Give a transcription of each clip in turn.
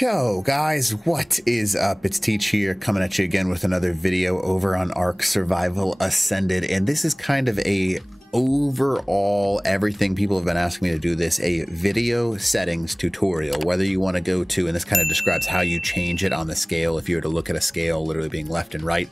Yo, guys, what is up? It's Teach here, coming at you again with another video over on Ark Survival Ascended, and this is kind of a overall everything people have been asking me to do this a video settings tutorial whether you want to go to and this kind of describes how you change it on the scale if you were to look at a scale literally being left and right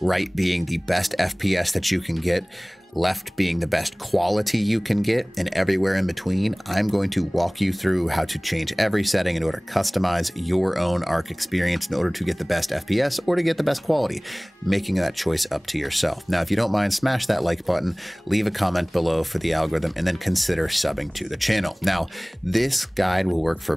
right being the best fps that you can get left being the best quality you can get, and everywhere in between, I'm going to walk you through how to change every setting in order to customize your own Ark experience in order to get the best FPS or to get the best quality, making that choice up to yourself. Now, if you don't mind, smash that like button, leave a comment below for the algorithm, and then consider subbing to the channel. Now, this guide will work for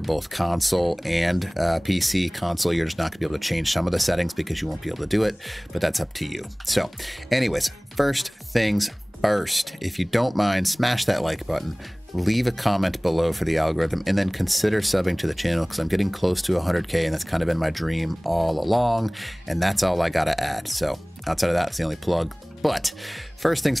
both console and uh, PC. Console, you're just not to be able to change some of the settings because you won't be able to do it, but that's up to you. So, anyways, first things first, if you don't mind, smash that like button, leave a comment below for the algorithm, and then consider subbing to the channel because I'm getting close to 100K and that's kind of been my dream all along. And that's all I got to add. So outside of that, it's the only plug. But first things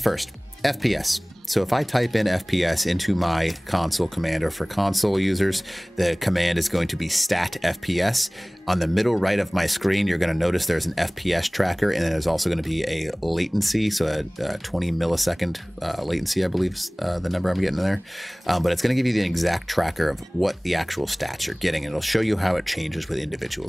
first, FPS. So if I type in FPS into my console commander for console users, the command is going to be stat FPS. On the middle right of my screen, you're going to notice there's an FPS tracker, and then there's also going to be a latency, so a, a 20 millisecond uh, latency, I believe is uh, the number I'm getting there. Um, but it's going to give you the exact tracker of what the actual stats you're getting, and it'll show you how it changes with individual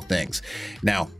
things. Now,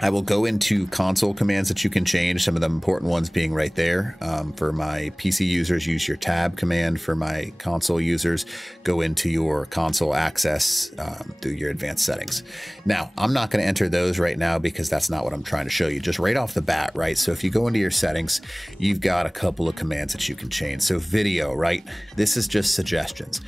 I will go into console commands that you can change, some of the important ones being right there. Um, for my PC users, use your tab command. For my console users, go into your console access um, through your advanced settings. Now, I'm not going to enter those right now because that's not what I'm trying to show you. Just right off the bat, right? So if you go into your settings, you've got a couple of commands that you can change. So video, right? This is just suggestions.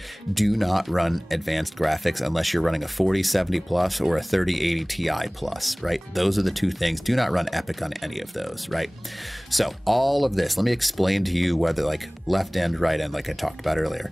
Do not run advanced graphics unless you're running a 4070 plus or a 3080 Ti plus, right? Those are the two things. Do not run Epic on any of those, right? So all of this, let me explain to you whether like left end, right end, like I talked about earlier.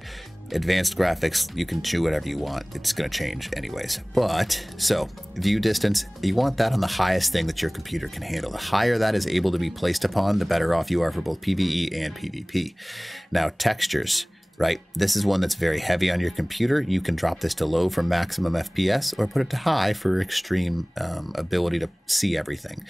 Advanced graphics, you can do whatever you want. It's going to change anyways. But so view distance, you want that on the highest thing that your computer can handle. The higher that is able to be placed upon, the better off you are for both PvE and PvP. Now textures, right? This is one that's very heavy on your computer. You can drop this to low for maximum FPS or put it to high for extreme um, ability to see everything.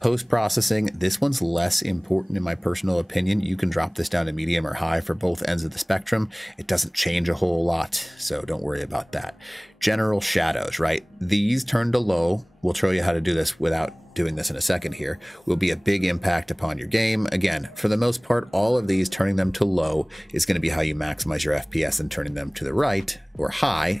Post processing, this one's less important in my personal opinion. You can drop this down to medium or high for both ends of the spectrum. It doesn't change a whole lot, so don't worry about that. General shadows, right? These turn to low. We'll show you how to do this without doing this in a second here, will be a big impact upon your game. Again, for the most part, all of these, turning them to low is going to be how you maximize your FPS and turning them to the right or high,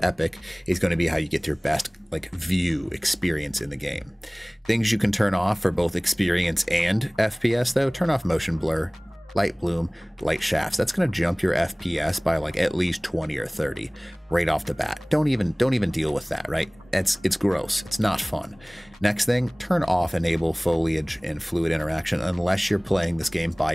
epic, is going to be how you get your best like view experience in the game. Things you can turn off for both experience and FPS though, turn off motion blur, light bloom, light shafts. That's going to jump your FPS by like at least 20 or 30 right off the bat. Don't even don't even deal with that, right? It's it's gross. It's not fun. Next thing, turn off enable foliage and fluid interaction unless you're playing this game by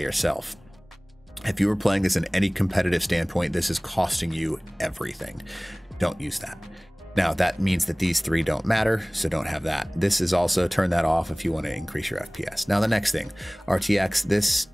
yourself. If you were playing this in any competitive standpoint, this is costing you everything. Don't use that. Now that means that these three don't matter, so don't have that. This is also turn that off if you want to increase your FPS. Now the next thing, RTX, this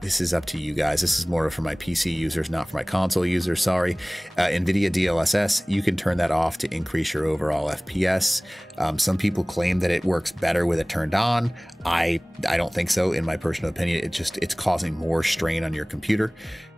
this is up to you guys. This is more for my PC users, not for my console users. Sorry. Uh, NVIDIA DLSS, you can turn that off to increase your overall FPS. Um, some people claim that it works better with it turned on. I I don't think so. In my personal opinion, it just it's causing more strain on your computer.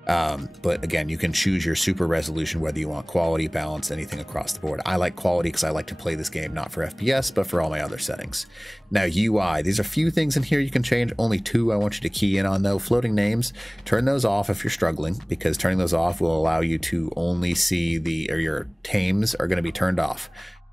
Um, but again, you can choose your super resolution, whether you want quality, balance, anything across the board. I like quality because I like to play this game not for FPS, but for all my other settings. Now, UI, there's a few things in here you can change. Only two I want you to key in on though. Floating names, turn those off if you're struggling because turning those off will allow you to only see the, or your tames are going to be turned off.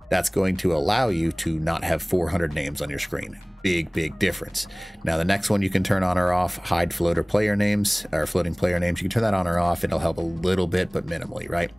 That's going to allow you to not have 400 names on your screen big, big difference. Now, the next one you can turn on or off, hide floater player names or floating player names. You can turn that on or off. It'll help a little bit, but minimally, right?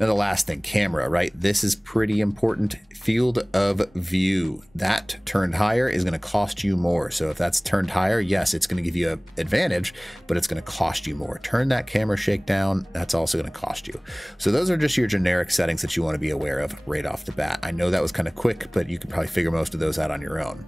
Now, the last thing, camera, right? This is pretty important. Field of view. That turned higher is going to cost you more. So if that's turned higher, yes, it's going to give you an advantage, but it's going to cost you more. Turn that camera shake down. That's also going to cost you. So those are just your generic settings that you want to be aware of right off the bat. I know that was kind of quick, but you could probably figure most of those out on your own.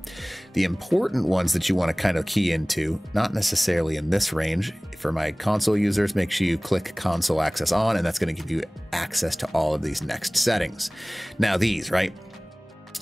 The important ones that you want to kind of key into, not necessarily in this range, for my console users, make sure you click console access on, and that's going to give you access to all of these next settings. Now, these, right?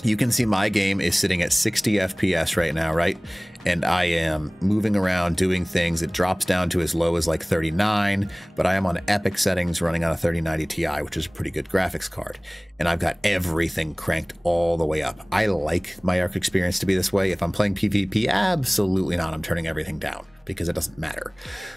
You can see my game is sitting at 60 FPS right now, right? And I am moving around doing things. It drops down to as low as like 39, but I am on epic settings running on a 3090 Ti, which is a pretty good graphics card. And I've got everything cranked all the way up. I like my Ark experience to be this way. If I'm playing PvP, absolutely not. I'm turning everything down because it doesn't matter.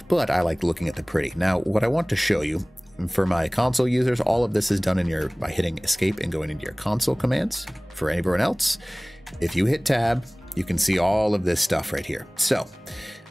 But I like looking at the pretty. Now, what I want to show you for my console users, all of this is done in your by hitting escape and going into your console commands. For anyone else, if you hit tab, you can see all of this stuff right here. So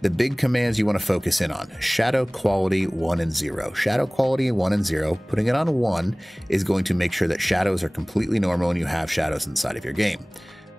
the big commands you want to focus in on shadow quality 1 and 0 shadow quality 1 and 0 putting it on 1 is going to make sure that shadows are completely normal and you have shadows inside of your game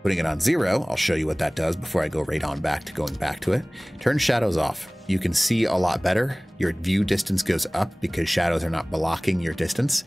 putting it on 0 i'll show you what that does before i go right on back to going back to it turn shadows off you can see a lot better. Your view distance goes up because shadows are not blocking your distance,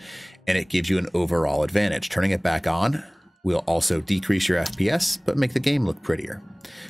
and it gives you an overall advantage. Turning it back on will also decrease your FPS, but make the game look prettier.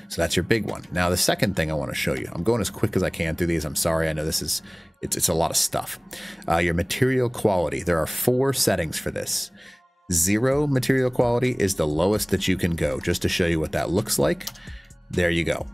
So that's your big one. Now, the second thing I want to show you, I'm going as quick as I can through these. I'm sorry, I know this is, it's, it's a lot of stuff. Uh, your material quality, there are four settings for this. Zero material quality is the lowest that you can go, just to show you what that looks like. There you go.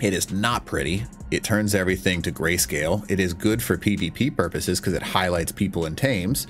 It is not pretty. It turns everything to grayscale. It is good for PvP purposes because it highlights people in tames,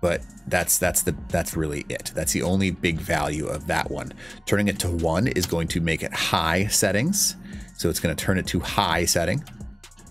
but that's that's the that's really it. That's the only big value of that one. Turning it to one is going to make it high settings. So it's going to turn it to high setting.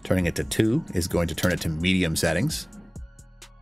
Turning it to two is going to turn it to medium settings.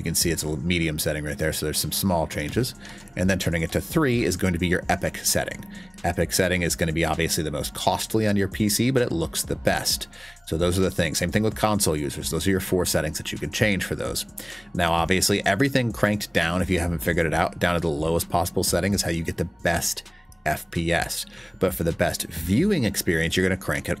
You can see it's a medium setting right there, so there's some small changes. And then turning it to 3 is going to be your epic setting. Epic setting is going to be obviously the most costly on your PC, but it looks the best. So those are the things. Same thing with console users. Those are your four settings that you can change for those. Now, obviously, everything cranked down, if you haven't figured it out, down to the lowest possible setting is how you get the best FPS. But for the best viewing experience, you're going to crank it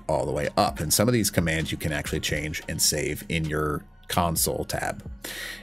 all the way up. And some of these commands you can actually change and save in your console tab.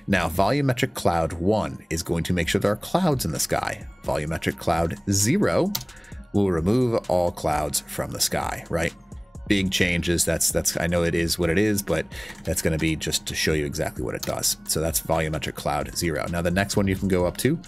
Now, volumetric cloud 1 is going to make sure there are clouds in the sky. Volumetric cloud 0 will remove all clouds from the sky, right? Big changes. That's that's I know it is what it is, but that's going to be just to show you exactly what it does. So that's volumetric cloud 0. Now the next one you can go up to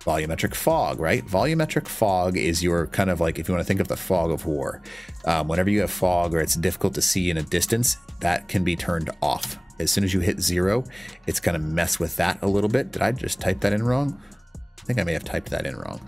volumetric fog, right? Volumetric fog is your kind of like, if you want to think of the fog of war, um, whenever you have fog or it's difficult to see in a distance, that can be turned off as soon as you hit zero, it's going to mess with that a little bit. Did I just type that in wrong? I think I may have typed that in wrong.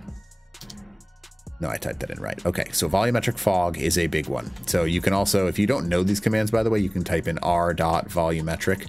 No, I typed that in right. Okay, so volumetric fog is a big one. So you can also, if you don't know these commands, by the way, you can type in r dot volumetric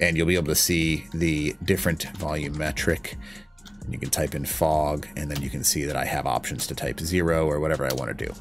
and you'll be able to see the different volumetric you can type in fog, and then you can see that I have options to type zero or whatever I want to do.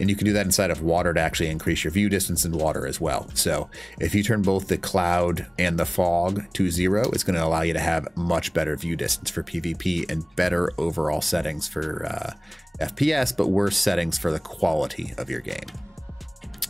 And you can do that inside of water to actually increase your view distance in water as well. So if you turn both the cloud and the fog to zero, it's going to allow you to have much better view distance for PvP and better overall settings for uh, FPS, but worse settings for the quality of your game.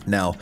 Now,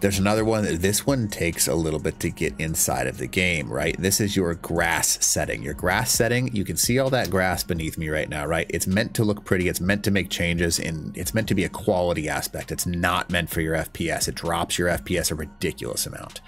there's another one. That this one takes a little bit to get inside of the game, right? This is your grass setting. Your grass setting, you can see all that grass beneath me right now, right? It's meant to look pretty. It's meant to make changes and it's meant to be a quality aspect. It's not meant for your FPS. It drops your FPS a ridiculous amount.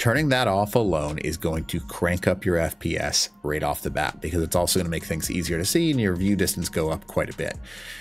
Turning that off alone is going to crank up your FPS right off the bat because it's also going to make things easier to see and your view distance go up quite a bit.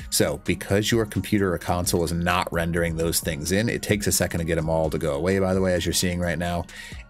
So because your computer or console is not rendering those things in, it takes a second to get them all to go away, by the way, as you're seeing right now.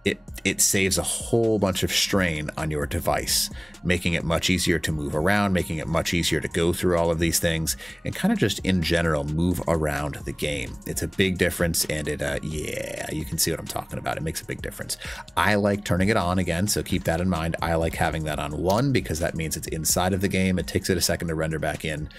It, it saves a whole bunch of strain on your device, making it much easier to move around, making it much easier to go through all of these things, and kind of just in general move around the game. It's a big difference, and it, uh, yeah, you can see what I'm talking about. It makes a big difference. I like turning it on again, so keep that in mind. I like having that on one because that means it's inside of the game. It takes it a second to render back in,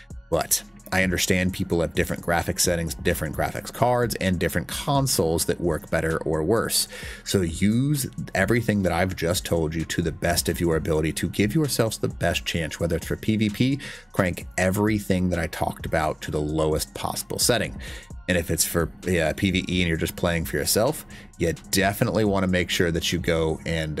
but I understand people have different graphics settings, different graphics cards, and different consoles that work better or worse. So use everything that I've just told you to the best of your ability to give yourselves the best chance, whether it's for PvP, crank everything that I talked about to the lowest possible setting. And if it's for yeah, PvE and you're just playing for yourself, you definitely want to make sure that you go and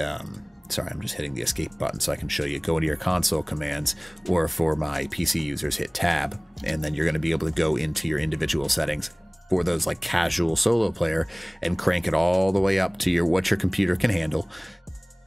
um, sorry, I'm just hitting the escape button so I can show you. Go into your console commands, or for my PC users, hit tab, and then you're going to be able to go into your individual settings for those like casual solo player and crank it all the way up to your what your computer can handle.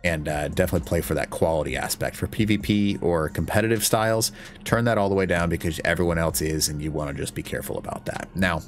and uh, definitely play for that quality aspect. For PvP or competitive styles, turn that all the way down because everyone else is, and you want to just be careful about that. Now,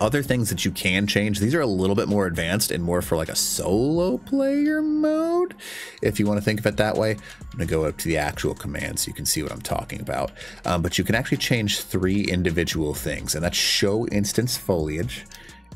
other things that you can change, these are a little bit more advanced and more for like a solo player mode, if you want to think of it that way. I'm going to go up to the actual command so you can see what I'm talking about. Um, but you can actually change three individual things, and that's show instance foliage,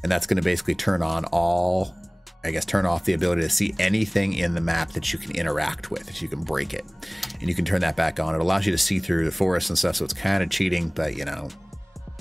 and that's going to basically turn on all I guess, turn off the ability to see anything in the map that you can interact with, if you can break it. And you can turn that back on. It allows you to see through the forest and stuff, so it's kind of cheating, but you know,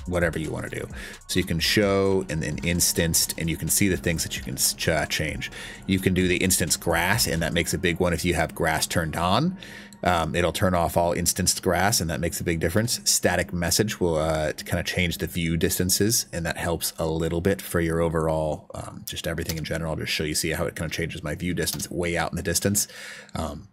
whatever you want to do. So you can show and then instanced, and you can see the things that you can ch change. You can do the instance grass, and that makes a big one if you have grass turned on. Um, it'll turn off all instanced grass, and that makes a big difference. Static meshes will uh, kind of change the view distances, and that helps a little bit for your overall, um, just everything in general. I'll just show you, see how it kind of changes my view distance way out in the distance. Um,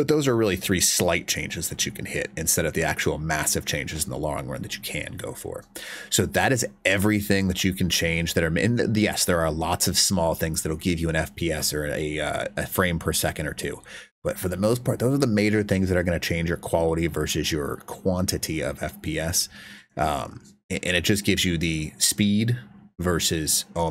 but those are really three slight changes that you can hit instead of the actual massive changes in the long run that you can go for. So that is everything that you can change that are in the yes, there are lots of small things that'll give you an FPS or a, uh, a frame per second or two. But for the most part, those are the major things that are going to change your quality versus your quantity of FPS. Um, and it just gives you the speed versus, oh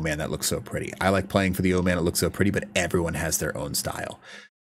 man, that looks so pretty. I like playing for the oh man, it looks so pretty, but everyone has their own style.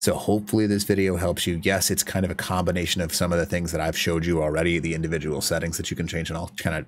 So hopefully this video helps you. Yes, it's kind of a combination of some of the things that I've showed you already, the individual settings that you can change, and I'll kind of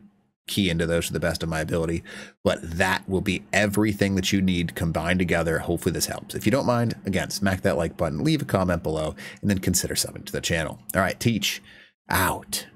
key into those to the best of my ability. But that will be everything that you need combined together. Hopefully this helps. If you don't mind, again, smack that like button, leave a comment below, and then consider subbing to the channel. All right, teach out.